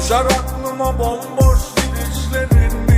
Düşer aklıma bomboş gidişlerin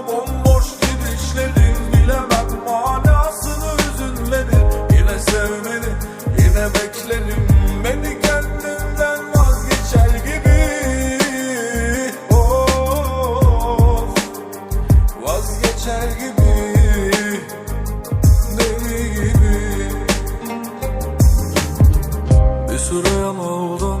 süre yanıldım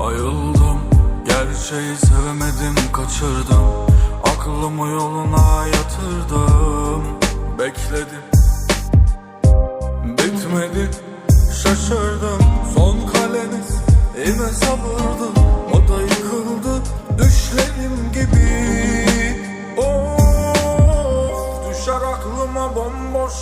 Ayıldım. Gerçeği sevemedim kaçırdım. Aklımı yoluna yatırdım. Bekledim Bitmedi. Şaşırdım. Son kaleniz Yine sabırdı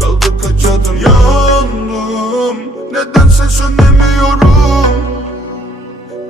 kaldı kaç adım? Yandım nedense sönemiyorum.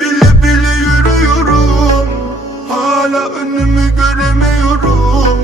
Bile bile yürüyorum. Hala önümü göremiyorum.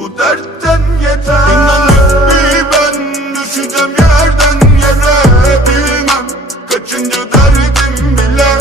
Bu dertten yeter. İnanır mı ben düşeceğim yerden yere. Bilmem kaçıncı derdim bile.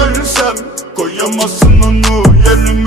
Ölsem koyamazsın onu yerime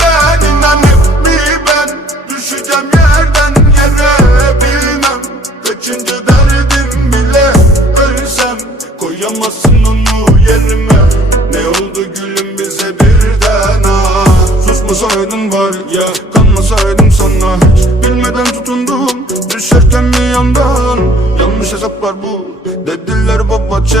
Susmasaydın var ya kanmasaydım sana. Hiç Bilmeden tutundum düşerken bir yandan. Yanlış hesaplar bu dediler baba çek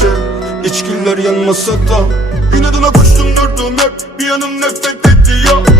çek. İçkiler yanmasa da. İnadına koştum durdum hep bir yanım nefret ediyor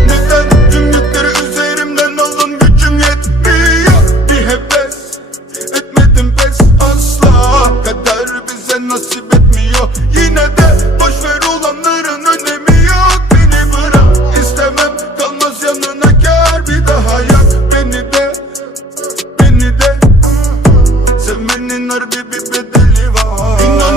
The.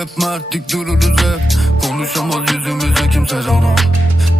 Hep mertlik dururuz hep. Konuşamaz yüzümüze kimse cana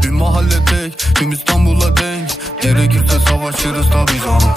Bir mahalle tek tüm İstanbul'a denk. Gerekirse savaşırız tabi canım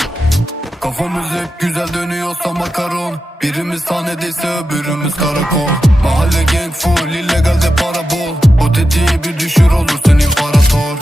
Kafamız hep güzel dönüyorsa makaron. Birimiz sahnedeyse öbürümüz karakol. Mahalle gang full illegalde para bol O tetiği bir düşür olursun imparator.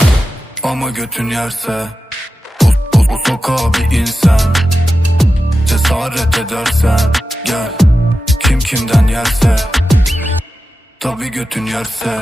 Ama götün yerse O, o, o sokağa bir insan Cesaret edersen gel kimden yerse Tabi götün yerse.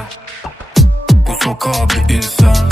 Bu sokağa bir insan.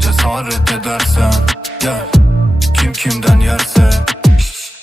Cesaret edersen Gel. Kim kimden yerse.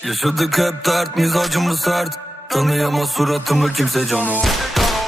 Yaşadık hep dert mizacımız sert. Tanıyamaz suratımı kimse cano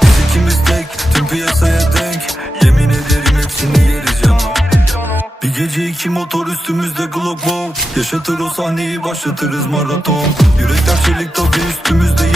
Biz ikimiz tek tüm piyasaya denk. Yemin ederim hepsini yeriz cano bir gece iki motor üstümüzde Glock wow Yaşatır o sahneyi başlatırız maraton. Yürekler çelik tabi üstümüzde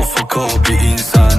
O sokağa bir insan.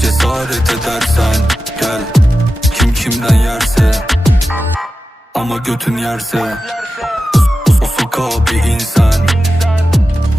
Cesaret edersen Gel. Kim kimden yerse. Ama götün yerse. Sokağa bir insan.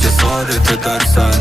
Cesaret edersen